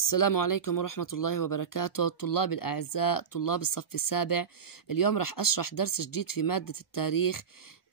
السلام عليكم ورحمة الله وبركاته. طلاب الأعزاء طلاب الصف السابع اليوم رح أشرح درس جديد في مادة التاريخ.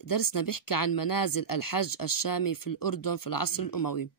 درسنا بيحكي عن منازل الحج الشامي في الأردن في العصر الأموي.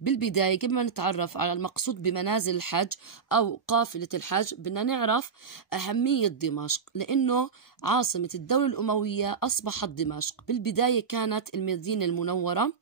بالبداية قبل ما نتعرف على المقصود بمنازل الحج أو قافلة الحج بدنا نعرف أهمية دمشق لأنه عاصمة الدولة الأموية أصبحت دمشق. بالبداية كانت المدينة المنورة.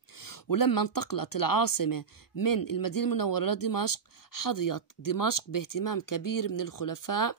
ولما انتقلت العاصمة من المدينة المنورة لدمشق حظيت دمشق باهتمام كبير من الخلفاء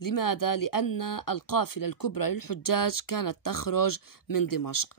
لماذا؟ لأن القافلة الكبرى للحجاج كانت تخرج من دمشق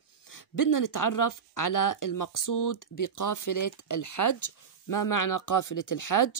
بدنا نتعرف على المقصود بقافلة الحج ما معنى قافلة الحج؟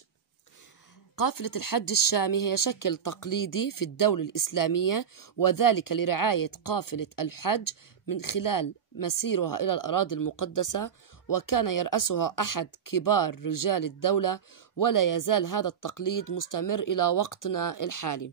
قافلة الحج الشامي هي شكل تقليدي في الدولة الإسلامية وذلك لرعاية قافلة الحج من خلال مسيرها إلى الأراضي المقدسة وكان يرأسها أحد كبار رجال الدولة ولا يزال هذا التقليد مستمر إلى وقتنا الحالي.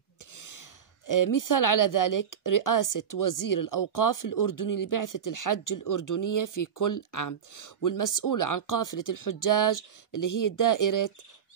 مثال على ذلك رئاسة وزير الأوقاف الأردني لبعثة الحج الأردنية في كل عام والمسؤولة عن قافلة الحجاج اللي هي دائرة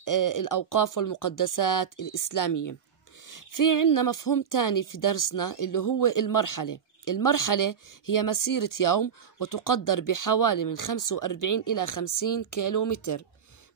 الأوقاف والمقدسات الإسلامية. في عنا مفهوم تاني في درسنا اللي هو المرحلة. المرحلة هي مسيرة يوم وتقدر بحوالي من 45 إلى 50 كيلو متر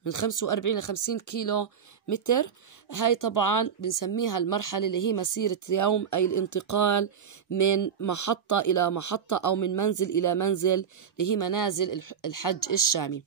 من 45 إلى 50 كيلو متر هاي طبعا بنسميها المرحلة اللي هي مسيرة يوم أي الانتقال من محطة إلى محطة أو من منزل إلى منزل اللي هي منازل الحج الشامي.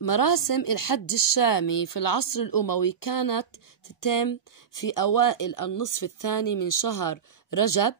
مراسم الحج الشامي في العصر الأموي كانت تتم في أوائل النصف الثاني من شهر رجب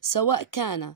سواء كان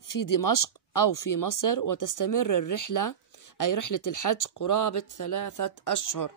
في دمشق أو في مصر وتستمر الرحلة أي رحلة الحج قرابة ثلاثة أشهر.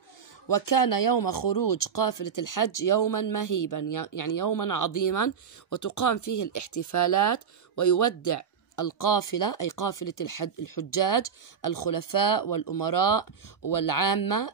وكان يوم خروج قافلة الحج يوما مهيبا يعني يوما عظيما وتقام فيه الاحتفالات ويودع القافلة أي قافلة الحجاج الخلفاء والأمراء والعامة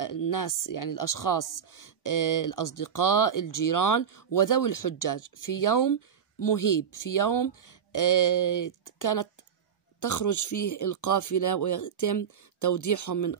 الناس يعني الأشخاص الأصدقاء الجيران وذوي الحجاج. في يوم مهيب في يوم كانت تخرج فيه القافلة ويتم توديعهم من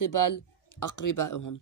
قبل أقربائهم.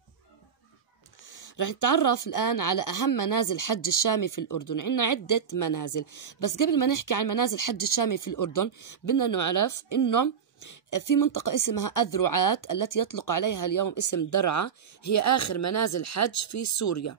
رح نتعرف الآن على أهم منازل حج الشامي في الأردن. عندنا عدة منازل. بس قبل ما نحكي عن منازل حج الشامي في الأردن بدنا نعرف إنه في منطقة اسمها أذرعات التي يطلق عليها اليوم اسم درعا. هي آخر منازل حج في سوريا.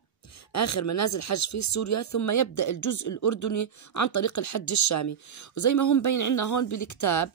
آخر منازل حج في سوريا ثم يبدأ الجزء الأردني عن طريق الحج الشامي. وزي ما هم بين عندنا هون بالكتاب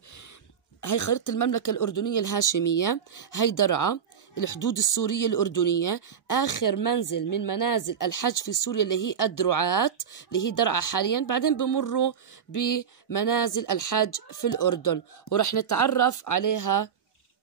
هي خريطة المملكة الأردنية الهاشمية. هي درعا. الحدود السورية الأردنية. آخر منزل من منازل الحج في سوريا اللي هي الدرعات اللي هي درعا حاليا بعدين بمروا بمنازل الحج في الأردن. ورح نتعرف عليها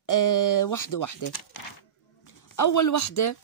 آه وحدة وحدة. أول وحدة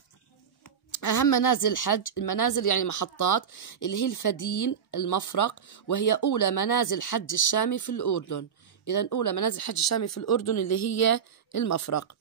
أهم منازل الحج المنازل يعني محطات اللي هي الفدين المفرق وهي أولى منازل حج الشامي في الأردن. إذا أولى منازل حج الشامي في الأردن اللي هي المفرق.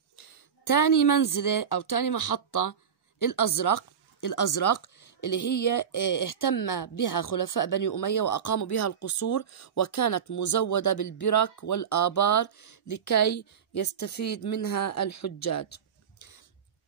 تاني منزلة أو تاني محطة الأزرق الأزرق اللي هي اهتم بها خلفاء بني أمية وأقاموا بها القصور وكانت مزودة بالبرك والآبار لكي يستفيد منها الحجاج.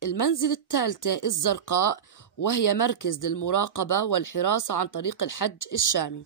المنزل الثالثة الزرقاء وهي مركز للمراقبة والحراسة عن طريق الحج الشامي.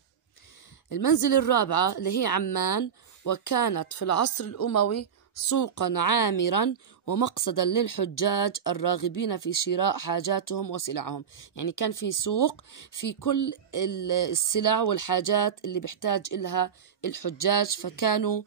المنزل الرابعة اللي هي عمان وكانت في العصر الأموي سوقا عامرا ومقصدا للحجاج الراغبين في شراء حاجاتهم وسلعهم. يعني كان في سوق في كل السلع والحاجات اللي بيحتاج إلها الحجاج فكانوا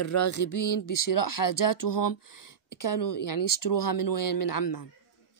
الراغبين بشراء حاجاتهم كانوا يعني يشتروها من وين؟ من عمان.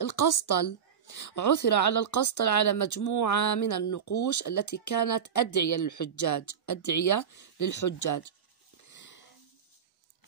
القسطل. عثر على القسطل على مجموعة من النقوش التي كانت أدعية للحجاج أدعية للحجاج.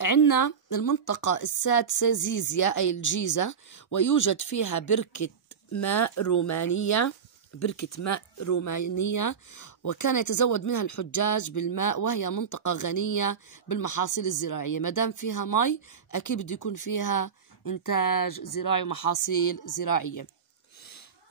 عندنا المنطقة السادسة زيزيا أي الجيزة ويوجد فيها بركة ماء رومانية بركة ماء رومانية وكان يتزود منها الحجاج بالماء وهي منطقة غنية بالمحاصيل الزراعية. ما دام فيها مي أكيد بده يكون فيها إنتاج زراعي ومحاصيل زراعية.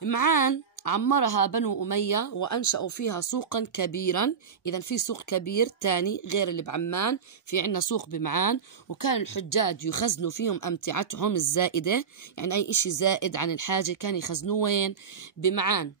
معان عمرها بنو أمية وأنشأوا فيها سوقا كبيرا. إذا في سوق كبير تاني غير اللي بعمان في عنا سوق بمعان وكان الحجاج يخزنوا فيهم أمتعتهم الزائدة. يعني أي إشي زائد عن الحاجة كان يخزنوه وين؟ بمعان.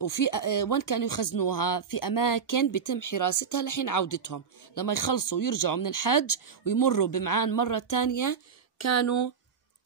وفي آه، وين كانوا يخزنوها؟ في أماكن بتم حراستها لحين عودتهم. لما يخلصوا يرجعوا من الحج ويمروا بمعان مرة تانية كانوا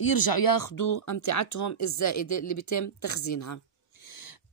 يرجعوا ياخذوا أمتعتهم الزائدة اللي بتم تخزينها.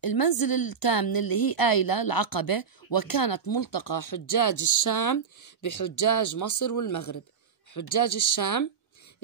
المنزل الثامن اللي هي آيلة العقبة وكانت ملتقى حجاج الشام بحجاج مصر والمغرب. حجاج الشام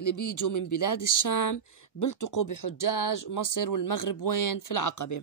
اللي بيجوا من بلاد الشام بيلتقوا بحجاج مصر والمغرب وين؟ في العقبة.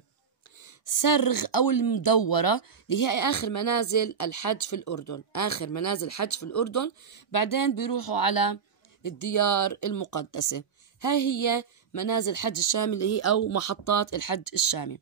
سرغ أو المدورة اللي هي آخر منازل الحج في الأردن. آخر منازل الحج في الأردن بعدين بيروحوا على الديار المقدسة. هاي هي منازل الحج الشامي اللي هي أو محطات الحج الشامي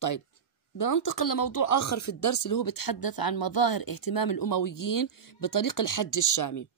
طيب ننتقل لموضوع آخر في الدرس اللي هو بتحدث عن مظاهر اهتمام الأمويين بطريق الحج الشامي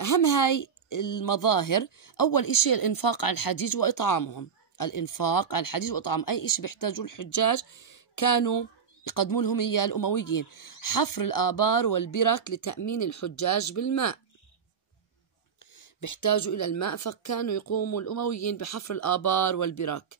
أهم هاي المظاهر أول إشي الإنفاق على الحجيج وإطعامهم. الإنفاق على الحجيج وإطعام أي إشي بيحتاجوه الحجاج كانوا يقدموا لهم إياه الأمويين. حفر الآبار والبرك لتأمين الحجاج بالماء. بيحتاجوا إلى الماء فكانوا يقوموا الأمويين بحفر الآبار والبراك.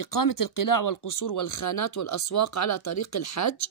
إقامة القلاع والقصور والخانات والأسواق على طريق الحج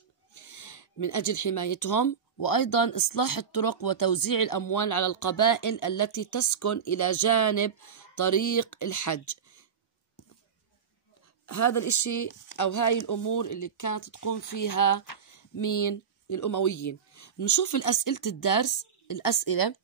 من أجل حمايتهم وأيضا إصلاح الطرق وتوزيع الأموال على القبائل التي تسكن إلى جانب طريق الحج. هذا الإشي أو هاي الأمور اللي كانت تقوم فيها مين؟ الأمويين. نشوف الأسئلة الدرس الأسئلة.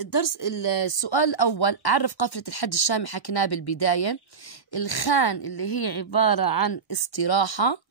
الدرس السؤال الأول عرف قافلة الحج الشامي حكيناه بالبداية الخان اللي هي عبارة عن استراحة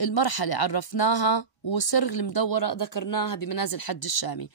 المرحلة عرفناها وسرغ المدورة ذكرناها بمنازل الحج الشامي.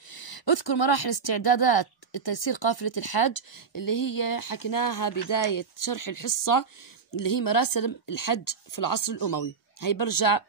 أذكر مراحل استعدادات تيسير قافلة الحج اللي هي حكيناها بداية شرح الحصة اللي هي مراسم الحج في العصر الأموي. هي برجع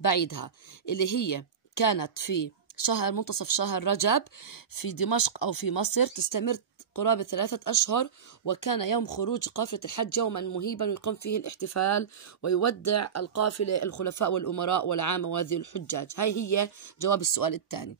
بعيدها. اللي هي كانت في شهر منتصف شهر رجب في دمشق أو في مصر. تستمر قرابة ثلاثة أشهر وكان يوم خروج قافلة الحج يوما مهيبا ويقوم فيه الاحتفال ويودع القافلة الخلفاء والأمراء والعامة وذي الحجاج. هاي هي جواب السؤال الثاني.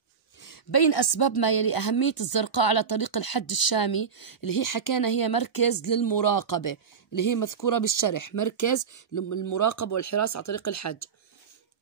بين أسباب ما يلي أهمية الزرقاء على طريق الحج الشامي اللي هي حكينا هي مركز للمراقبة اللي هي مذكورة بالشرح مركز للمراقبة والحراسة على طريق الحج.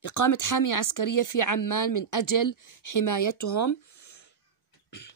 إقامة حامية عسكرية في عمان من أجل حمايتهم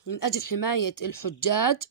من أجل حماية الحجاج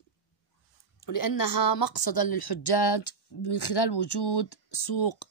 ولأنها مقصدا للحجاج من خلال وجود سوق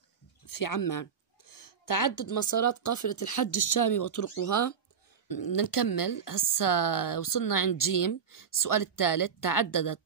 في عمان. تعدد مسارات قافلة الحج الشامي وطرقها. نكمل. هسا وصلنا عند جيم. السؤال الثالث. تعددت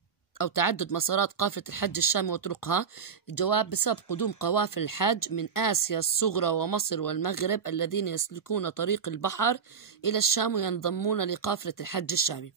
أو تعدد مسارات قافلة الحج الشامي وطرقها. الجواب بسبب قدوم قوافل الحج من آسيا الصغرى ومصر والمغرب الذين يسلكون طريق البحر إلى الشام وينضمون لقافلة الحج الشامي.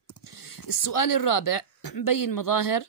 السؤال الرابع بين مظاهر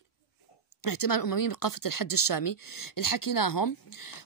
احتمال الأمميين بقافة الحج الشامي. اللي حكيناهم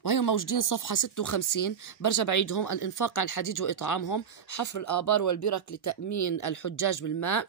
وهي موجودين صفحة 56 برجع بعيدهم. الإنفاق على الحجيج وإطعامهم. حفر الآبار والبرك لتأمين الحجاج بالماء.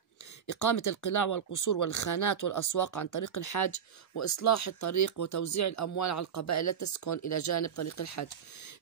إقامة القلاع والقصور والخانات والأسواق عن طريق الحج وإصلاح الطريق وتوزيع الأموال على القبائل التي تسكن إلى جانب طريق الحج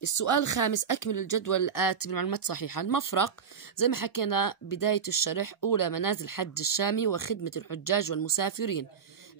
السؤال الخامس أكمل الجدول الآتي بالمعلومات صحيحة. المفرق زي ما حكينا بداية الشرح أولى منازل الحج الشامي وخدمة الحجاج والمسافرين.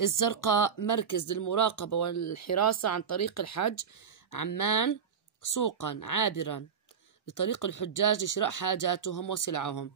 الزرقاء مركز للمراقبة والحراسة عن طريق الحج عمان سوقا عابرا. لطريق الحجاج لشراء حاجاتهم وسلعهم.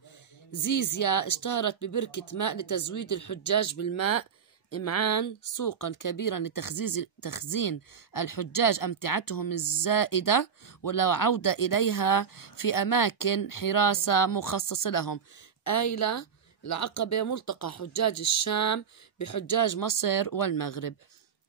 زيزيا اشتهرت ببركة ماء لتزويد الحجاج بالماء. إمعان سوقا كبيرا لتخزيز تخزين الحجاج أمتعتهم الزائدة ولو عودة إليها في أماكن حراسة مخصصة لهم. آيلة العقبة ملتقى حجاج الشام بحجاج مصر والمغرب.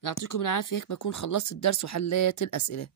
يعطيكم العافية هيك بكون خلصت الدرس وحليت الأسئلة.